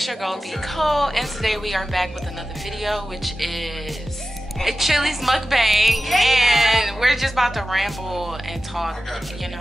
It's your girl B. Cole, and today we are back with another video, which is a Chili's mukbang, and we're just about to ramble and talk. You know,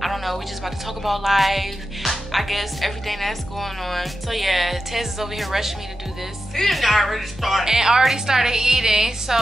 I don't know. We're just about to talk about life. I guess everything that's going on. So yeah, Tez is over here rushing me to do this, He already start. and already started eating. So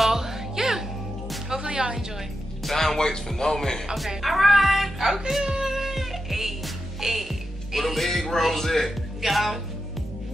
yeah, hopefully y'all enjoy. Time waits for no man. Okay. All right. Okay. Hey, hey. Where them egg rolls at? Go.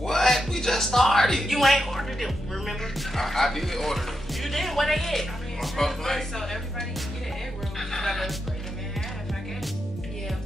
What? We just started. You ain't ordered them, remember? I, I did order them. You did. What they get? I mean, My it's first really so everybody can get an egg roll. You gotta break them in half, I guess. Yeah.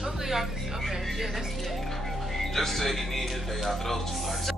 Hopefully y'all can see. Okay, yeah, that's good. Just said he need his day after those two nights.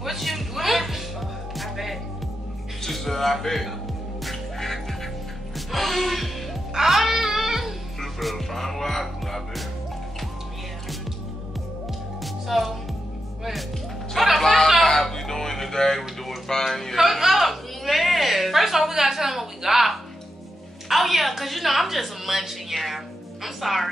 What you, what? Oh, I bet. She said, I bet.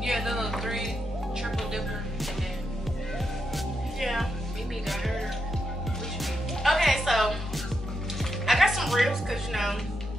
Yeah, the little three triple dipper, and then Yeah. Mimi got her. What you mean? Okay, so I got some ribs because you know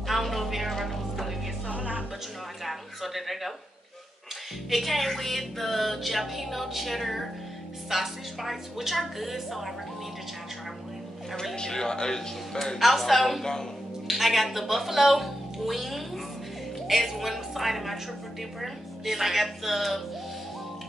I don't know if everybody was gonna get some or not, but you know I got them, so there they go. It came with the jalapeno cheddar sausage bites, which are good, so I recommend that y'all try one. I really She do. got ate some. Also- I got the buffalo wings as one side of my triple dipper. Then I got the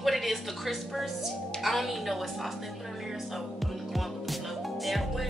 what it is, the crispers. I don't even know what sauce they put on there, so I'm going with the flow that one.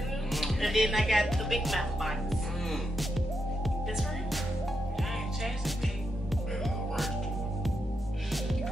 And then I got the big mouth bites. Mm. This for him? Dang, Chase is big. Yeah.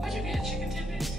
Where'd you get chicken tenders?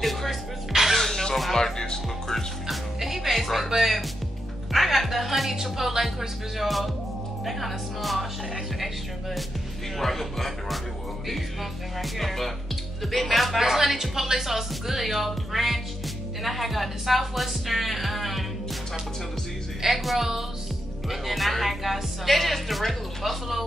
The crispers. no Something sauce. like this, a little crispy. He basic, Right. but I got the honey chipotle crispers, y'all. They're kind of small. I should ask for extra, but He right here, bumping right here. Well, these bumping right here. But The big mouth This bites. honey chipotle sauce is good, y'all, with ranch. Then I had got the southwestern um, what type of tenders these is? egg rolls, and then I had got some They're just the regular buffalo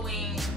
wings,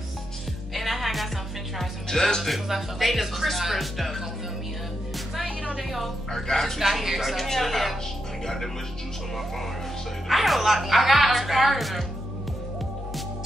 and I had got some French fries. and Justin. McDonald's 'cause I felt They like the this was crispers, though. gonna fill me up. 'Cause I, you know, they all. I got Just you. got here, I so- get to Yeah, yeah. house. I ain't got that much juice on my phone. I say that. I had a lot. I got a carter.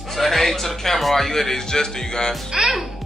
Say hey to the camera while you at it. It's Justin, you guys. Mm.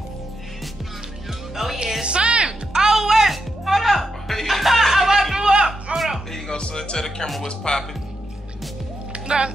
Oh yes. Son! Oh wait! Hold up! I about to up. Hold up. Here you go, son. Tell the camera what's popping. Nah.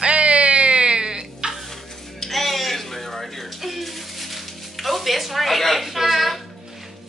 Hey! And This man right here. oh, best friend. I got Next you, time,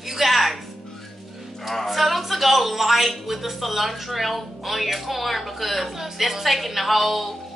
you guys. Alright. Tell them to go light with the cilantro on your corn because that's taking the whole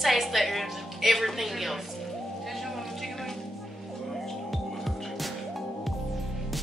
taste of everything- everything else. Did you want a chicken wing?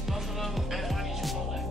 Buffalo and honey chipotle.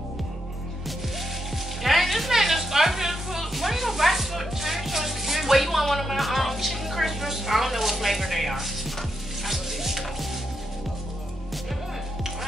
Dang, this man just started his food. Why you go back to change yours again? Well, you want one of my um chicken crispers? I don't know what flavor they are. I believe so.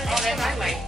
Oh, they might like.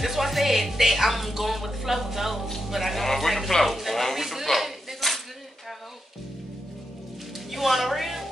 That's what I said. They, I'm going with the flow with those, but I know. Going with the flow. Going with the flow. You want a real?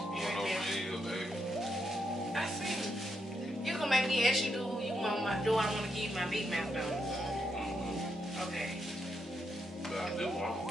You know what it is, baby. I see. You can make me ask you do you want my do I want to give my big mouth though? Mm-hmm. Okay. But I do want.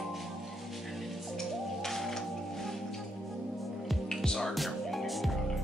Sorry, camera. You don't need to know that.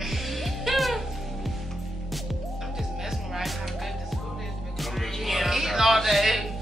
I'm just mesmerized how good this food is because I'm Yeah. eating all day.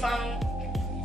Is? His phone.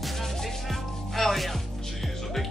Not a big mouth? Oh yeah. She is a big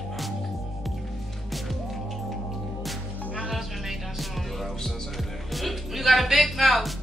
My husband made that song. What I was saying that. You got a big mouth.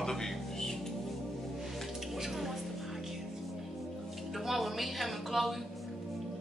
All the views. Which one was the podcast? the one with me, him, and Chloe.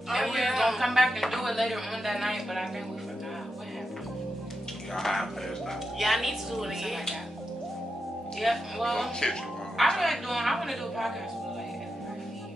Oh, and we yeah. was gonna come back and do it later on that night, but I think we forgot. What happened? Yeah, I have passed out. Yeah, I need to do it again. like that. Yeah, well, Don't catch you. I feel like doing. I want to do a podcast with like everybody.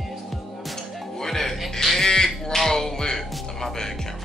Taz, Chloe, I feel. Where that egg roll at? Oh, my bad, camera.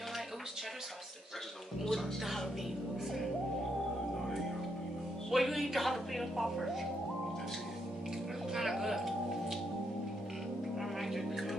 Don't like ooh, it's cheddar sausage. I just don't want With sausage. the jalapenos. No, they ain't jalapenos. Well, you eat the jalapeno popper. That's it. It's kind of good. Mm, I might just do it.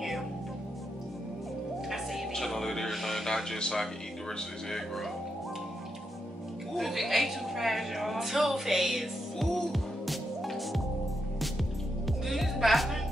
Yeah. I see it. Trying to let everything digest so I can eat the rest of this egg roll. Cause it ate too fast, y'all. Too fast. Ooh. Do you use the bathroom?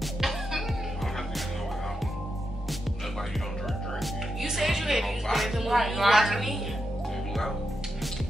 Mm-mm. I don't have to use no alcohol. That's why you don't drink, drink. You said you had to use the bathroom when Right, you right. walking in. You go.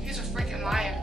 He's a freaking liar.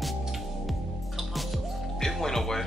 Compulsive. It went away.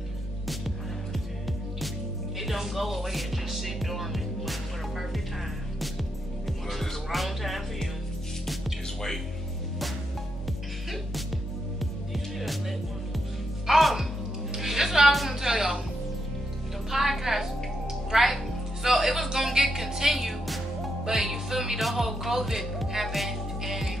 COVID happened, and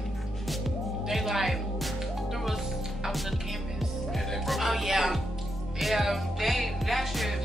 they like threw us out the campus. Broke Oh yeah. Yeah, they that shit.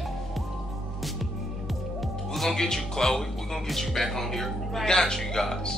We're gonna get you, Chloe. We're gonna get you back on here. Right. We got you guys.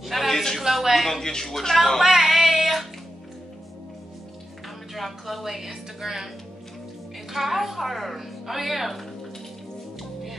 We're Shout gonna out get to you. Chloe. We're gonna get you what you want. Chloe. I'm gonna drop Chloe Instagram. And Call her. Oh yeah. Yeah.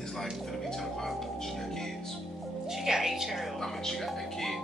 It's like gonna be 10 She got eight children. I mean, she got that kid.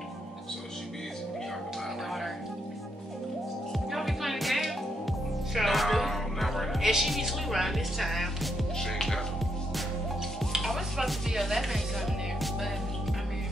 So she busy. Y'all can buy right Daughter. Y'all be playing the game? Sure now. do. No, not right now. And she be sleep around this time. She ain't got it. I was supposed to be 11 something there, but I mean,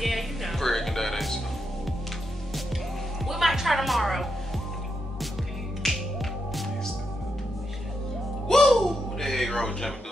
Yeah, you know. Craig and that ain't so. We might try tomorrow. okay. Woo! The egg roll jumping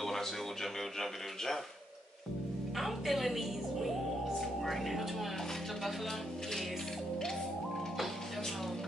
Which one? The buffalo? Yes. Them hoes.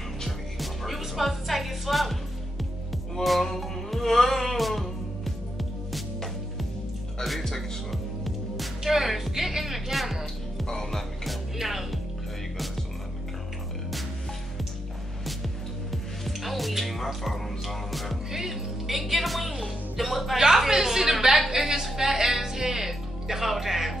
We. Ain't on the zone. That He- And get a wing. The Y'all still finna see the back of his fat ass head. The whole time.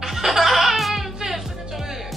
Fibs, look at your head. I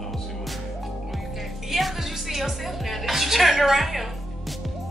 don't see my head. Well, you can't. Yeah, because you see yourself now that you turned around.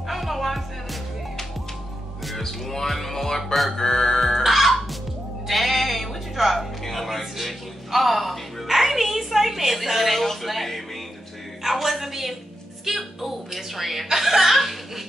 I don't know why I said that. There's one more burger. Ooh, best friend.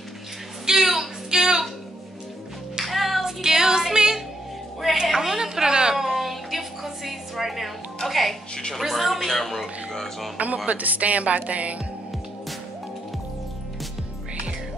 excuse, excuse, Oh, excuse me. We're having wanna put it up. Um, difficulties right now. Okay. She trying to bring Resuming. the camera up, you guys. On I'm gonna put the standby thing right here.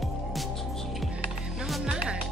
No, I'm not.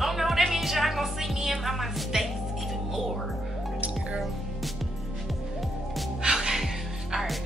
Oh no, that means y'all gonna see me in my mistakes even more. Girl. Okay. Alright,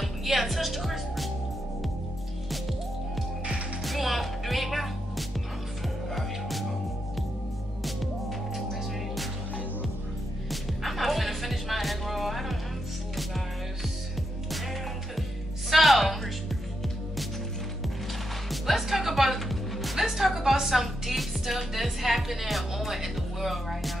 some deep stuff that's happening on in the world right now,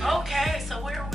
y'all. Okay, so where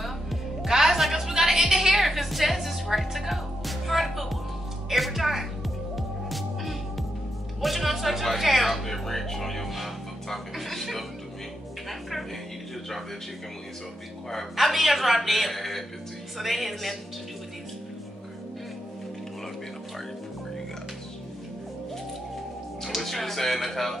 So what you was saying, Nicole?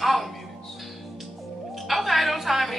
Oh. minutes. Okay, don't time me.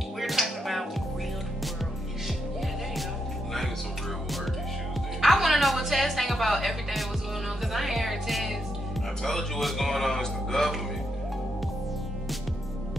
Boy, we're talking about real world issues. Yeah, there you go. Name some real world issues then. I want to know what Tez think about everything that was going on because I ain't heard Tez. I told you what's going on. It's the government.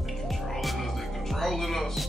They're controlling us. They're controlling us.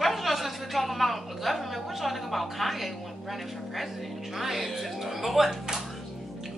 First of all, since we're talking about the government, what y'all think about Kanye running for president? Trying Yeah, to. But what?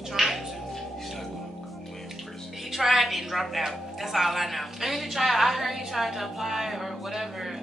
Trying to. He's not gonna win president. He tried and dropped out. That's all I know. And he tried, I heard he tried to apply or whatever,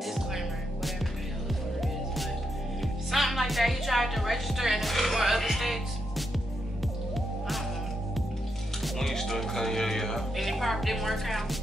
disclaimer, whatever the hell this word is, but something like that. He tried to register in a few more other states. I don't know. When you still Kanye, yeah. And it probably didn't work out.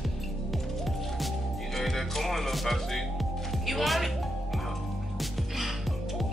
You ate that corn up, I see. You want it? No.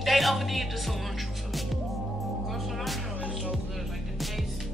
They overdid the cilantro for me. Girl, cilantro is so good, like the taste.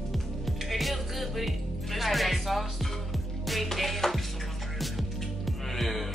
It is good, but it, It that's has that sauce too. They, they have the cilantro. Yeah.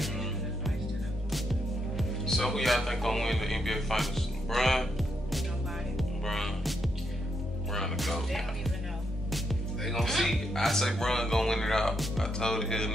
So who y'all think gonna win the NBA Finals? LeBron? Nobody. LeBron. LeBron to go. They don't even know. They gonna see. I say Bron gonna win it out. I told it in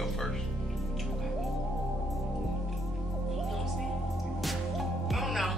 video first. You know what I'm saying? I don't know.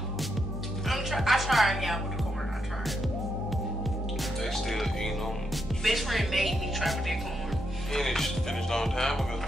I'm try- I tried y'all with the corn. I tried. They still eating on Best friend made me try with that corn. finished finished long time ago.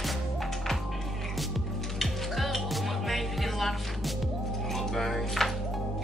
Cause with mukbang, you get a lot of food. Mukbang.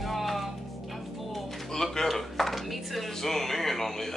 Y'all, I'm full. Look at her. Me too. Zoom in on it.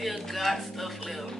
Still got stuff left.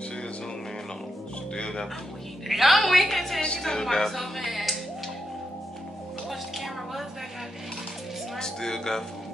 She zoom in on. Still got I'm weak. I'm weak until she talking about zoom in. Which the camera was that goddamn still got food.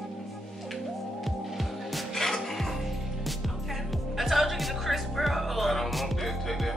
Okay. I told you get a crisp bro. I don't want that. Take that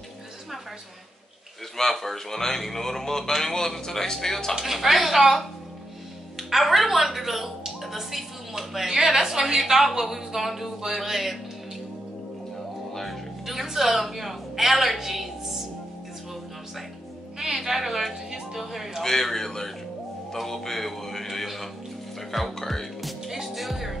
allergies, is what we're gonna say. He ain't that allergic. He's still here, y'all. Very allergic. Throw a bed with it, yeah. Think I was crazy. He's still here.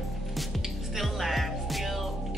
Still alive, still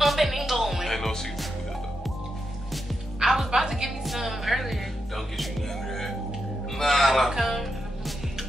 humping and going. Ain't no seafood though. I was about to give me some earlier. Don't get you none of that. Nah, Come.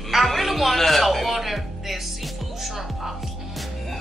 Mm, I really wanted nothing. to order that seafood shrimp pasta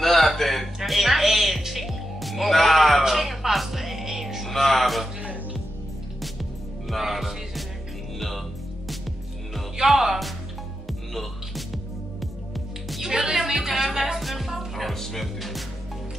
Nothing. and, not and chicken. Or Nada. order chicken pasta and, and shrimp. Nada. Nah, nah. She's in. No. No. Y'all. No. You really need to invest in phone. I would have.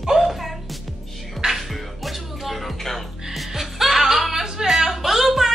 Oh, okay. She almost fell. what you was going on? on. I almost fell. Blooper!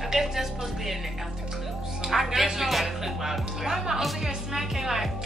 I guess that's supposed to be in the after clip. So I guess we got a clip out. Why am I over here smacking like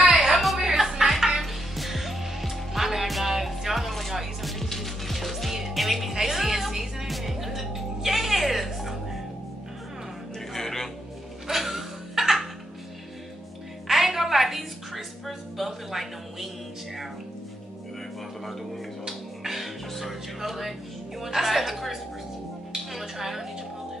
ain't bumping like the wings on. Just so you know. Chipotle. You want to I try said it? the crispers. You want to try it on the Chipotle?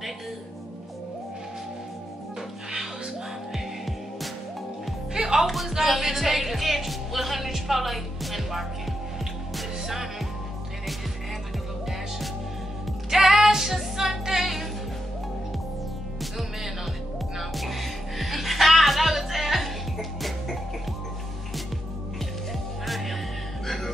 They good. I was bumping. He always got me me to to take take the it. with honey chipotle and barbecue?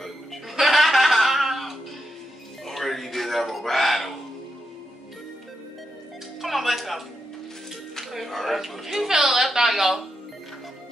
Finna sit here and play with you. I'm ready to eat this apple pie though. Come on, let's go. Alright, You feeling left out, y'all?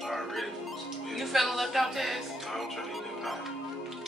Already. You feeling left out, Tess? I'm trying to eat that pie.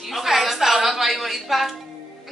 You Okay, feeling left so- out? That's why you want to eat the pie?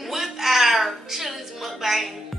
With our Chili's mukbang,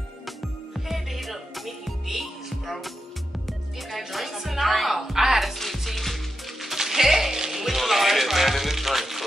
had to hit up Mickey D's, bro. Get that Drinks and drink. all. I had a sweet tea. Hey. With You the don't large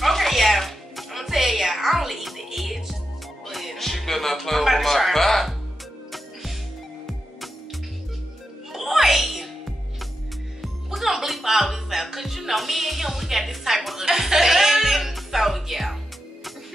Okay, yeah. I'm gonna tell ya, I only eat the edge, but She better not play I'm over about to my pie. boy, we're gonna bleep all this out, cause you know me and him, we got this type of understanding. so yeah.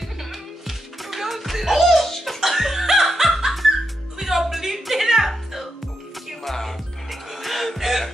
We gonna bleep that out too. My Yeah.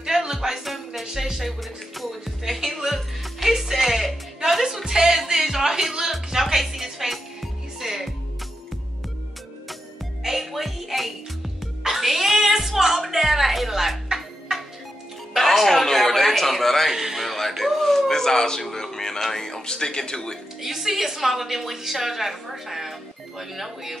See it's smaller than what he showed y'all the first time. Well, you know it.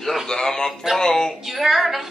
You're my pro. You heard him.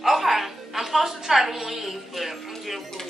okay, I'm supposed to try the wings, but I'm getting food.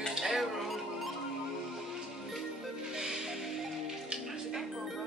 It's arrow. It's arrow, bro.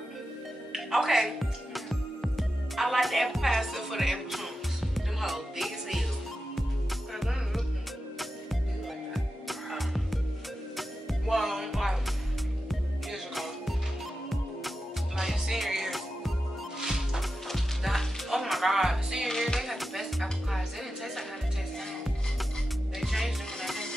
Okay. I like the apple pie stuff for the apple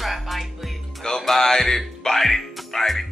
try a bite, but Go bite it, bite it, bite it.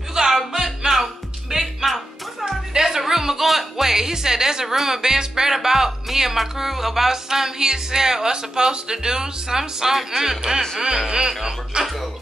You got a big mouth. Big mouth. what's all this? There's a rumor going. Wait, he said there's a rumor being spread about me and my crew about something he said we're supposed to do. Some, something. Sit Mm, down, mm, sit mm, down, mm, mm. camera. Just go.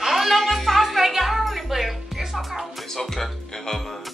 I don't know what sauce they got on it, but it's okay. It's okay in her mind.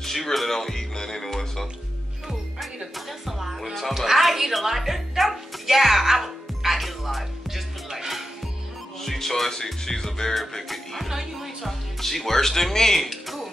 She really don't eat none anyway, so I eat a That's a lot. When though. talking about- I eat a lot. That- that- yeah, I, I eat a lot. Just put it like that. She choicy. She's a very picky eater. I know you ain't talking. She worse than me. Ooh.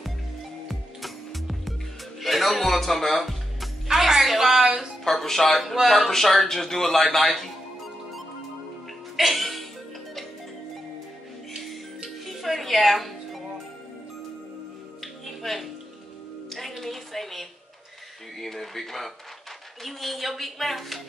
They know what I'm talking about. All right, guys. Purple shirt. Well- Purple shirt. Just do it like Nike. he funny, yeah. He funny. I ain't gonna even say that. You eating that big mouth? You eat your big mouth.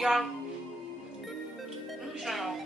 Y'all. Let me show y'all.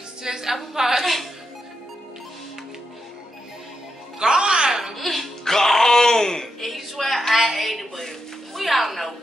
It's just apple pie. Gone. Gone. And you swear I ate it, but we all know.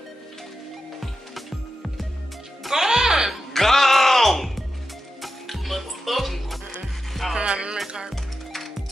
Gone. Gone. Motherfucking. From my memory card.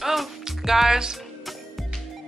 Oh, guys.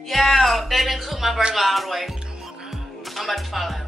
Yeah, they didn't cook my burger all the way. Oh my god. I'm about to fall out.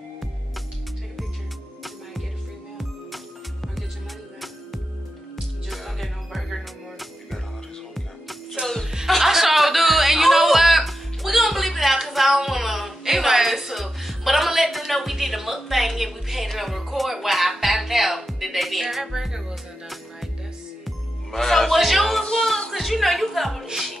Mine So what yours was? Cause you know you got one shit.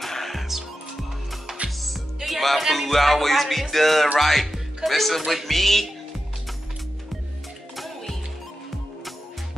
Mine was. My think I food always be done right. Messing with me.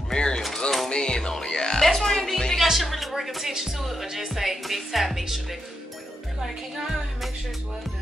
Miriam, zoom in on the eye. That's why do you think I should really bring attention to it or just say next time make sure they cook it well? Like, can y'all make sure it's well done?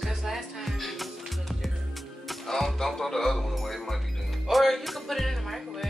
Because last time it wasn't cooked or- Don't, um, don't throw the other one away. It might be done. Or you can put it in the microwave.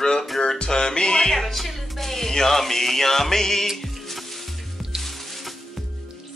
Rub your tummy. Oh, I got a chili's bag. Yummy, yummy.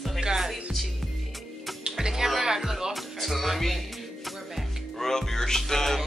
So they can see the chili. Or the camera got cut off the first one. Tummy. but We're back. Rub your stomach.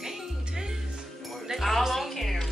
Dang, Tess. All on camera.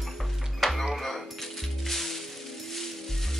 No, no.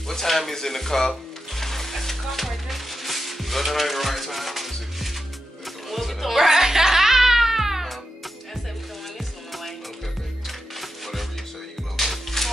What time is in the car? That's the cup right there. Is that the right time? Let me see. What we doing? Right.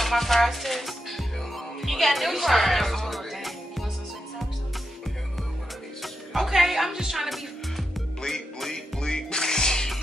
My fries, no. You got them fries. Oh, dang. You want some sweet sour sauce? Hell no, when I need some sweet. Okay, I'm just trying to be. Bleep, bleep, bleep.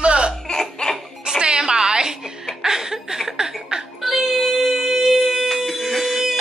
Look, stand by.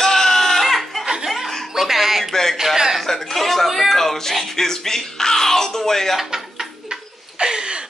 Ah! we okay, back. we back, guys. I just had to close out the call. She pissed me all the way out.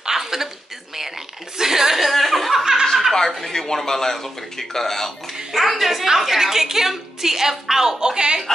I'm finna beat this man ass. She probably finna hit one of my lines. I'm finna kick her out. I'm just I'm finna kick him TF out, okay?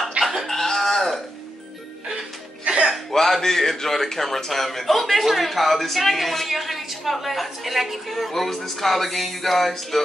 well, I did enjoy the camera time. And Oh, bitch, what we call this can I get one of again? your honey chipotles? And I give you a What was this called again, you guys? The um,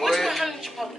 Which one what? honey chipotle?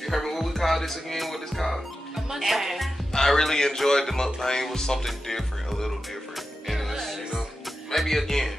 You heard me? What we call this again? What this called? A mukbang. I really enjoyed the mukbang. It was something different, a little different. And it was, you know, maybe again.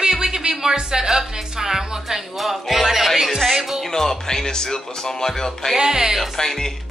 Maybe we can be more set up next time. Won't cut you off. Or Get like a big painted- table. You know, a painted sip or something like that. A painted, Yes. a painted,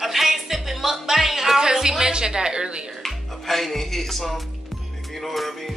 A paint sipping mukbang. because he one. mentioned that earlier. a painted hit something. If you know what I mean.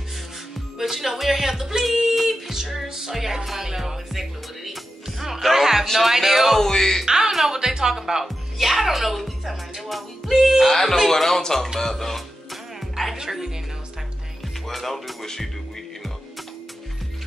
But you know, we'll have the bleed pictures so y'all can know exactly what it is. I, don't- Don't have no idea. know it? I don't know what they talk about. Yeah, I don't know what we talking about. That's why we bleed. I know bleed. what I'm talking about though. Mm, I I'm sure you didn't know this type of thing. Well, don't do what she do.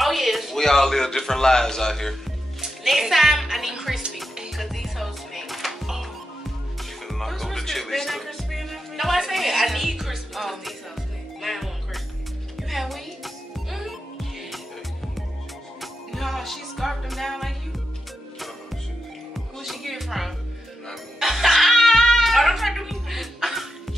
We, Oh yes. we all live different lives out here. Next time I need crispy because these hoes make. She finna knock over the chili stuff. No, I said I need crispy because Oh. these hoes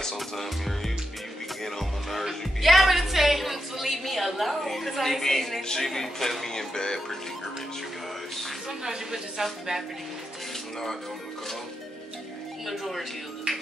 Quiet sometimes, Mary. You be, you be getting on my nerves. You be Y'all better tell him to leave me alone, cause I ain't She saying be, she be putting me in bad predicaments, you guys. Sometimes you put yourself in bad predicaments. No, I don't, Nicole. Majority of the time.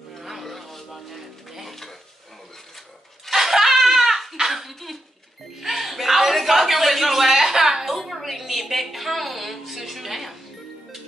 Mm, I don't know about that. Dang. Okay, I'm gonna let that go. I was fucking with your ass. Ubering it back home since you. Damn.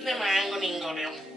Never mind, I ain't gonna even go there.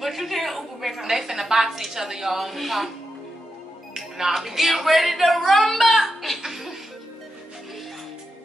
But you can't Uber back home. They finna box each other, y'all, in the car. Nah, I'm Get ready to rumba.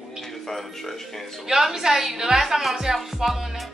We need to find a trash can. So Yo, let me tell you, the last time I was here, I was following them.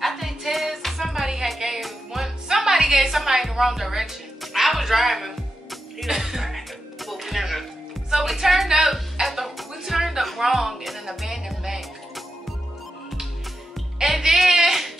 I think Tez, somebody had gave one, somebody gave somebody the wrong direction. I was driving. He was driving. But we never. So we turned up at the, we turned up wrong in an abandoned bank. And then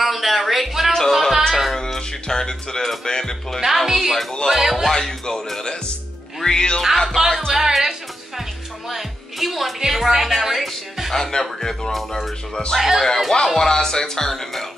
wrong direction. when I was Told her turn, she turned into that abandoned place. Nah, I was me, like, Lord, was- why you go there? That's real. I not the followed with right her. That shit was funny for one. he wanted to give the wrong secondly- direction. I never get the wrong directions. I swear. Why would I say turning it now?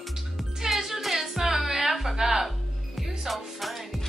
Tez, you did something, man. I forgot. You so funny.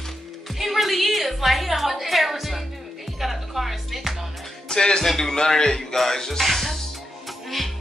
He really is. Like he a whole What the hell was character. he doing? Then he got out the car and snitched on her. Tez didn't do none of that, you guys. Just,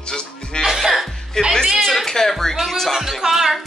just hit, hit And listen to the cabaret When we keep was in the car,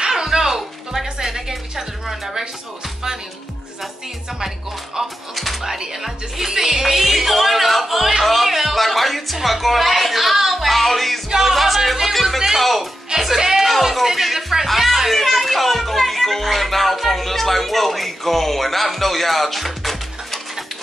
I don't know, but like I said, they gave each other the wrong direction, so it was funny because I seen somebody going off on somebody, and I just He seen seen me me going up on him. Like, why you talking about going Like on here? always. All these Yo, ones. I said, look did at was Nicole. I said, Ted Nicole gonna be. in the front. I said, yeah, you Nicole gonna be going off on us. Like, you where we going? I know y'all tripping.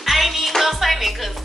I ain't even gonna say that because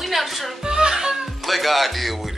we know the truth. Let God deal with it.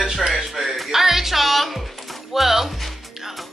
That trash bag. Get All right, y'all. Well, uh-oh.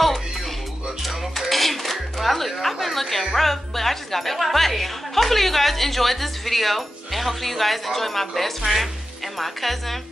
Oh, You a channel bag. well, I look, I've been looking rough, but I just got back. But I'm saying. I'm about to- hopefully you guys enjoyed this video, and hopefully you guys enjoyed my best friend and my cousin.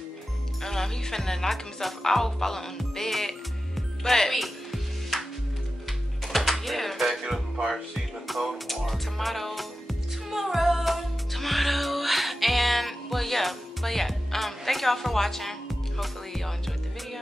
Um, he finna knock himself out, falling on the bed. But yeah, Back it up in part C, Nicole tomorrow. tomato, Tomorrow. tomato, and well, yeah, but yeah. Um, thank y'all for watching. Hopefully y'all enjoyed the video.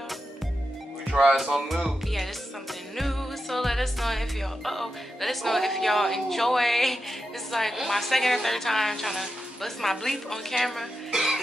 We tried something new. yeah, this is something new. So let us know if y'all, uh oh, let us know if y'all enjoy. This is like my second or third time trying to bust my bleep on camera.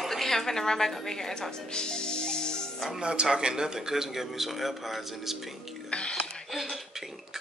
Look at him finna run back over here and talk some shh. I'm not talking nothing. Cousin gave me some AirPods and it's pink, you guys. Pink.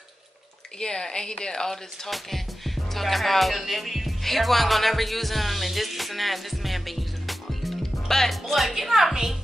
Yeah, and he did all this talking, talking about he'll never use he wasn't gonna never use them and this, this, and that. And this man been using them all evening. But Boy, get off me.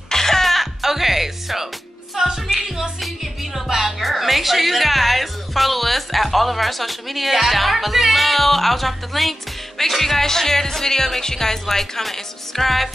okay, so Social media gonna see you get beat up by a girl. Make sure Like, you guys not follow us at all of our social media Yeah, down that's below. I'll drop the links. Make sure you guys share this video. Make sure you guys like, comment, and subscribe.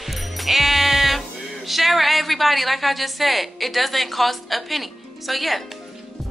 And share with everybody. Like I just said, it doesn't cost a penny. So yeah,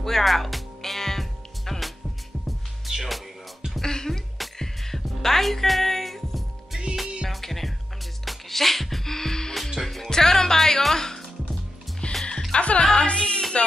we're out. And I don't She don't need Bye, you guys. No, I'm kidding. I'm just talking shit. Tell them bye, y'all. I feel like bye. I'm so.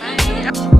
Uh, bye.